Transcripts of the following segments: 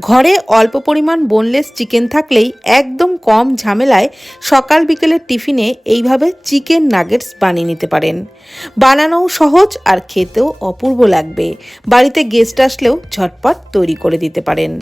ঘরে অল্প পরিমাণ বোনলেস চিকেন থাকলেই একদম কম ঝামেলায় সকাল বিকেলের টিফিনে এইভাবে চিকেন নাগেটস বানিয়ে নিতে পারেন। বানানোও সহজ আর খেতেও অপূর্ব লাগবে। বাড়িতে গেস্ট আসলেও ঝটপট তৈরি করে দিতে পারেন।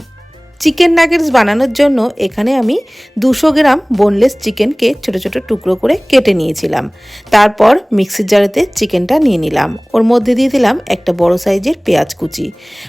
চিকেন নাগেটস বানানোর জন্য এখানে আমি দুশো গ্রাম বোনলেস চিকেনকে ছোট ছোট টুকরো করে কেটে নিয়েছিলাম। তারপর মিক্সির জারেতে চিকেনটা নিয়ে নিলাম। ওর মধ্যে দিয়ে দিলাম একটা বড় সাইজের পেঁয়াজ কুচি।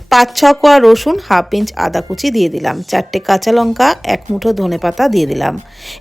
পাঁচ ছ কোয়া রসুন, হাফ ইঞ্চ আদা কুচি দিয়ে দিলাম। চারটে কাঁচা লঙ্কা, এক মুঠো ধনে পাতা দিয়ে দিলাম।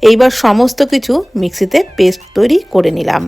এইবার সমস্ত কিছু মিক্সিতে পেস্ট তৈরি করে নিলাম।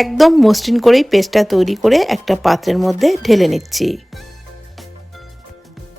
একদম মসৃণ করেই পেস্টটা তৈরি করে একটা পাত্রের মধ্যে ঢেলে নিচ্ছি।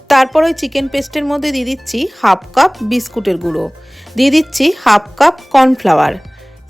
তারপর ওই চিকেন পেস্টের মধ্যে দিয়ে দিচ্ছি হাফ কাপ বিস্কুটের গুঁড়ো। দিয়ে দিচ্ছি হাফ কাপ কর্নফ্লাওয়ার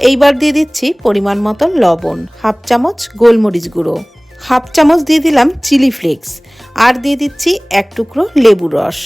এইবার দিয়ে দিচ্ছি পরিমাণ মতন লবণ হাফ চামচ গোলমরিচ গুঁড়ো। হাফ চামচ দিয়ে দিলাম চিলি ফ্লেক্স আর দিয়ে দিচ্ছি এক টুকরো লেবু রস।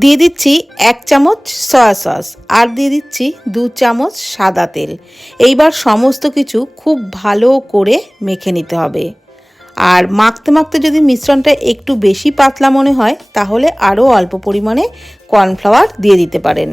দিয়ে দিচ্ছি এক চামচ সয়া সস আর দিয়ে দিচ্ছি দু চামচ সাদা তেল। এইবার সমস্ত কিছু খুব ভালো করে মেখে নিতে হবে। আর মাখতে মাখতে যদি মিশ্রণটা একটু বেশি পাতলা মনে হয়, তাহলে আরও অল্প পরিমাণে কর্নফ্লাওয়ার দিয়ে দিতে পারেন।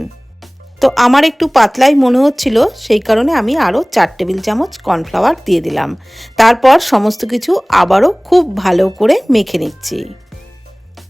তো আমার একটু পাতলাই মনে হচ্ছিল, সেই কারণে আমি আরও চার টেবিল চামচ কর্নফ্লাওয়ার দিয়ে দিলাম। তারপর সমস্ত কিছু আবারও খুব ভালো করে মেখে নিচ্ছি।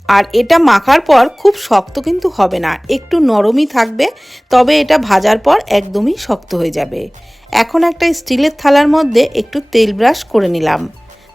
আর এটা মাখার পর খুব শক্ত কিন্তু হবে না, একটু নরমই থাকবে, তবে এটা ভাজার পর একদমই শক্ত হয়ে যাবে। এখন একটা স্টিলের থালার মধ্যে একটু তেল ব্রাশ করে নিলাম।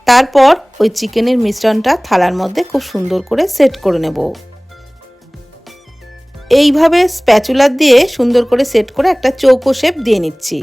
তারপর ওই চিকেনের মিশ্রণটা থালার মধ্যে খুব সুন্দর করে সেট করে নেব। এইভাবে স্প্যাচুলার দিয়ে সুন্দর করে সেট করে একটা চৌকো শেপ দিয়ে নিচ্ছি।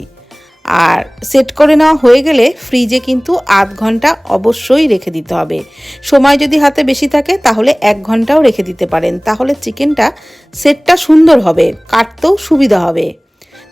আর সেট করে নেওয়া হয়ে গেলে ফ্রিজে কিন্তু আধ ঘণ্টা অবশ্যই রেখে দিতে হবে। সময় যদি হাতে বেশি থাকে তাহলে এক ঘন্টাও রেখে দিতে পারেন। তাহলে চিকেনটা সেটটা সুন্দর হবে, কাটতেও সুবিধা হবে।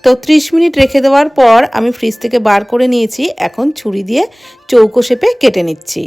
তো ত্রিশ মিনিট রেখে দেওয়ার পর আমি ফ্রিজ থেকে বার করে নিয়েছি। এখন ছুরি দিয়ে চৌকো শেপে কেটে নিচ্ছি।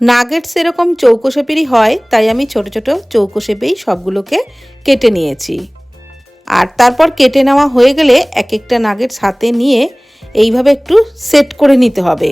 নাগেটস এরকম চৌকো শেপেরই হয়, তাই আমি ছোট ছোট চৌকো শেপেই সবগুলোকে কেটে নিয়েছি। আর তারপর কেটে নেওয়া হয়ে গেলে এক একটা নাগেটস হাতে নিয়ে এইভাবে একটু সেট করে নিতে হবে।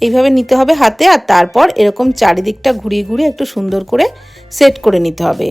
এইভাবে নিতে হবে হাতে আর তারপর এরকম চারিদিকটা ঘুরিয়ে ঘুরিয়ে একটু সুন্দর করে সেট করে নিতে হবে।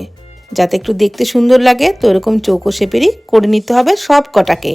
যাতে একটু দেখতে সুন্দর লাগে, তো এরকম চৌকো শেপেরই করে নিতে হবে সব কটাকে।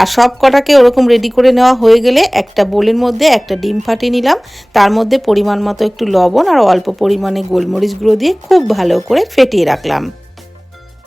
আর সব কটাকে ওরকম রেডি করে নেওয়া হয়ে গেলে একটা বোলের মধ্যে একটা ডিম ফাটিয়ে নিলাম। তার মধ্যে পরিমাণ মতো একটু লবণ আর অল্প পরিমাণে গোলমরিচ গুঁড়ো দিয়ে খুব ভালো করে ফেটিয়ে রাখলাম।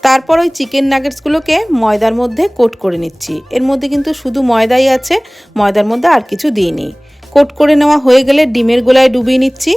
তারপর ওই চিকেন নাগেটসগুলোকে ময়দার মধ্যে কোট করে নিচ্ছি। এর মধ্যে কিন্তু শুধু ময়দাই আছে, ময়দার মধ্যে আর কিছু দিইনি। কোট করে নেওয়া হয়ে গেলে ডিমের গোলায় ডুবিয়ে নিচ্ছি।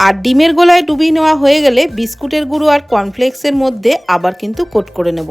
আর ডিমের গোলায় ডুবিয়ে নেওয়া হয়ে গেলে বিস্কুটের গুঁড়ো আর কর্নফ্লেক্সের মধ্যে আবার কিন্তু কোট করে নেব।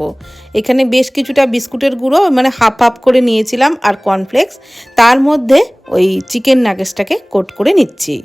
এখানে বেশ কিছুটা বিস্কুটের গুঁড়ো মানে হাফ হাফ করে নিয়েছিলাম আর কর্নফ্লেক্স। তার মধ্যে ওই চিকেন নাগেটসটাকে কোট করে নিচ্ছি।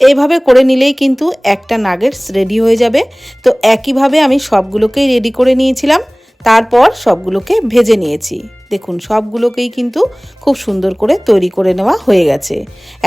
এইভাবে করে নিলেই কিন্তু একটা নাগেটস রেডি হয়ে যাবে। তো একইভাবে আমি সবগুলোকেই রেডি করে নিয়েছিলাম। তারপর সবগুলোকে ভেজে নিয়েছি। দেখুন, সবগুলোকেই কিন্তু খুব সুন্দর করে তৈরি করে নেওয়া হয়ে গেছে।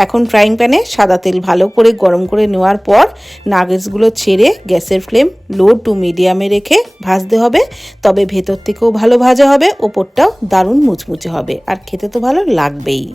এখন ফ্রাইং প্যানে সাদা তেল ভালো করে গরম করে নেওয়ার পর নাগেটসগুলো ছেড়ে গ্যাসের ফ্লেম লো টু মিডিয়ামে রেখে ভাজতে হবে। তবে ভেতর থেকেও ভালো ভাজা হবে, ওপরটাও দারুণ মুচমুচে হবে। আর খেতে তো ভালো লাগবেই।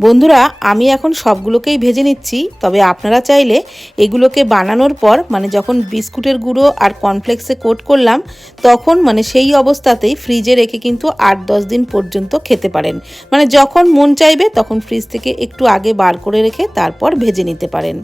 বন্ধুরা, আমি এখন সবগুলোকেই ভেজে নিচ্ছি, তবে আপনারা চাইলে এগুলোকে বানানোর পর মানে যখন বিস্কুটের গুঁড়ো আর কর্নফ্লেক্সে কোট করলাম, তখন মানে সেই অবস্থাতেই ফ্রিজে রেখে কিন্তু আট দশ দিন পর্যন্ত খেতে পারেন। মানে যখন মন চাইবে, তখন ফ্রিজ থেকে একটু আগে বার করে রেখে তারপর ভেজে নিতে পারেন।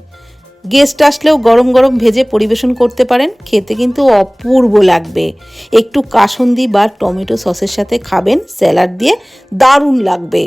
গেস্ট আসলেও গরম গরম ভেজে পরিবেশন করতে পারেন, খেতে কিন্তু অপূর্ব লাগবে। একটু কাসন্দি বা টমেটো সসের সাথে খাবেন, স্যালাড দিয়ে দারুণ লাগবে।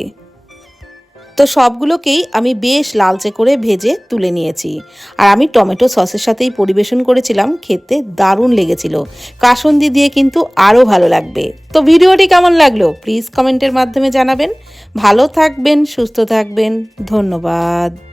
তো সবগুলোকেই আমি বেশ লালচে করে ভেজে তুলে নিয়েছি। আর আমি টমেটো সসের সাথেই পরিবেশন করেছিলাম, খেতে দারুণ লেগেছিল। কাসন্দি দিয়ে কিন্তু আরও ভালো লাগবে। তো ভিডিওটি কেমন লাগল? প্লিজ কমেন্টের মাধ্যমে জানাবেন। ভালো থাকবেন, সুস্থ থাকবেন। ধন্যবাদ।